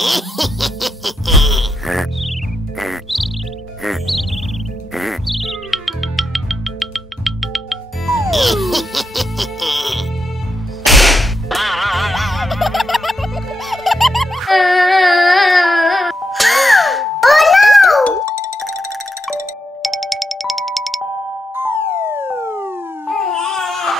Oh!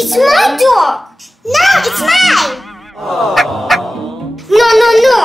It's my dog. No, it's mine. No, no, no.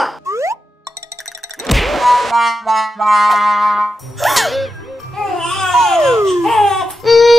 Mm.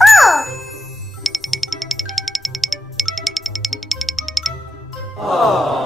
Oh. Hmm?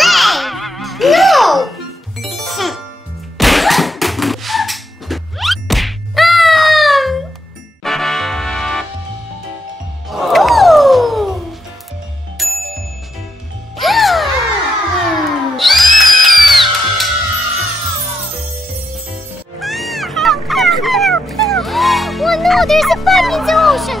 no, there's a bug in the ocean!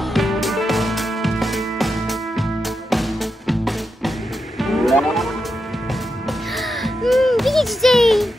Mm, beach day!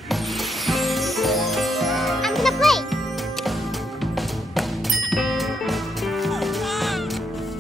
I'm gonna play!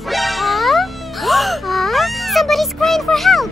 Huh? huh? Somebody's crying for help!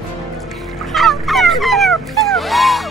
Help, help, help, help!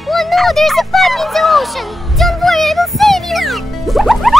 Oh no, there's a bug in the ocean! Don't worry, I will save you!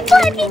Huh? Bobby, Bobby!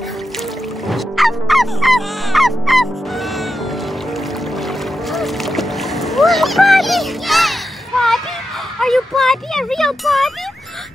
What, Bobby? Bobby? Are you Bobby? A real Bobby?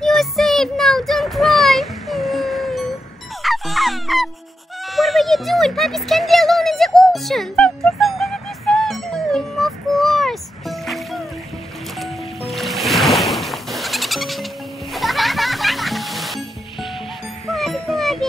You're safe now, don't cry! Mm. What were you doing? Puppies can't be alone in the ocean.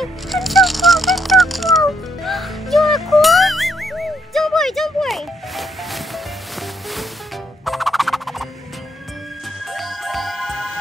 I'm so cold. I'm so cold. You're cold? Don't worry, don't worry.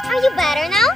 Are you better now?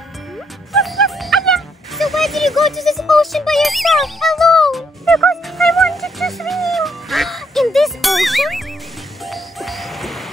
So why did you go to this ocean by yourself, alone? Because I wanted to swim. In this ocean?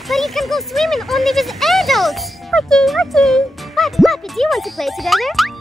But you can go swimming only with adults. Okay, okay. Papi, Papi, do you want to play together?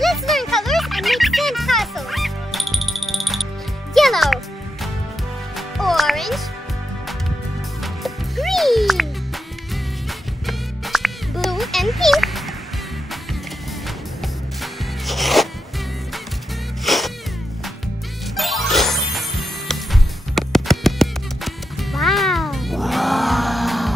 Let's learn colors and make sand castles. Yellow. Orange. Green. Blue and pink.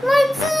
我吃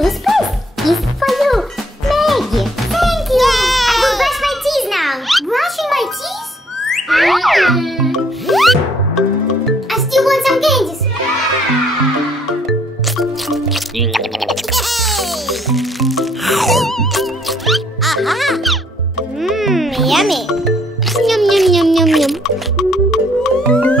Música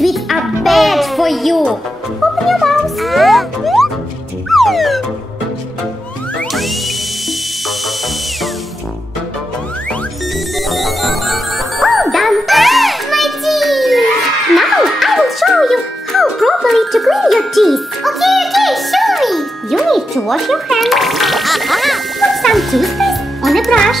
wash your hands. Uh-uh. Put some toothpaste on a brush.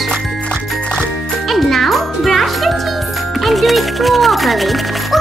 And now brush the cheese and do it properly.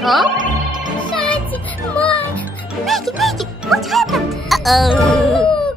Huh? Shanti, Mom, Maggie, Maggie, what happened? Uh-oh.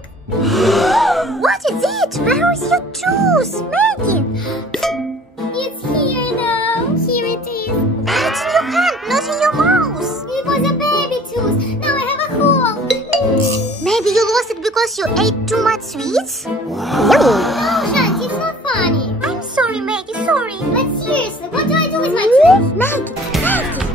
what is it? Where is your tooth, Maggie? it's here now. Here it is. It's in your hand, not in your mouth. It was a baby tooth. Now I have a hole. Maybe you lost it because you ate too much sweets? No,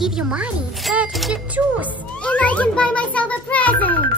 give you money of your tooth. And I can buy myself a present.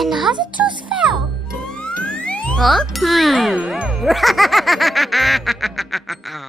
Another tooth fell. Huh? Hmm.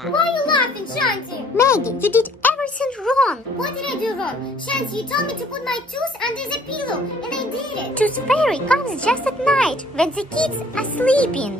Why are you laughing, Shanti? Maggie, you did everything wrong. What did I do wrong? Shanti, you told me to put my tooth under the pillow, and I did it. Tooth fairy comes just at night when the kids are sleeping.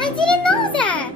I didn't know that.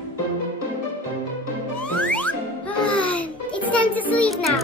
It's time to sleep now.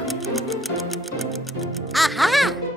Aha!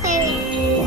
Fairy.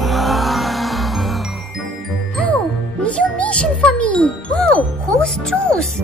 Oh, new mission for me. Oh, whose tooth?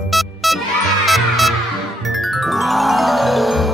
Oh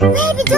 and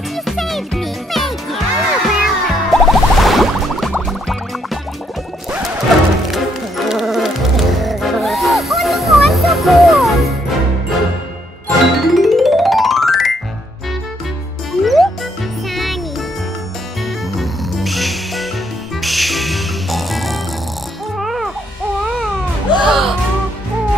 thank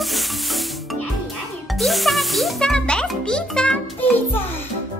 Pizza, pizza, best pizza. Pizza.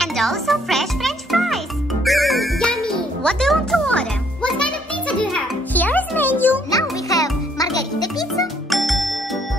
And also fresh french fries. Mm, yummy. What do you want to order? What kind of pizza do you have? Here is menu. Now we have margarita pizza,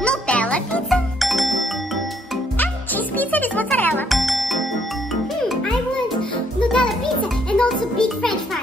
Nutella pizza, and cheese pizza with mozzarella. Hmm, I want Nutella pizza and also big french fries.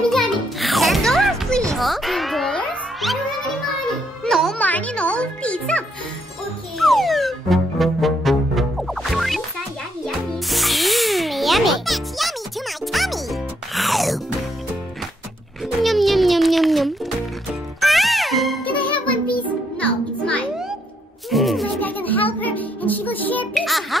Aha!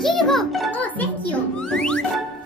Here you go. Oh, thank you.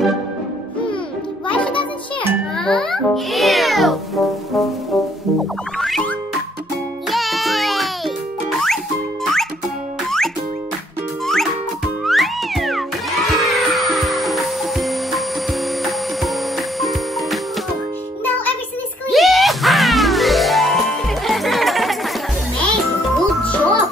Hmm, why she doesn't share? Huh? Ew!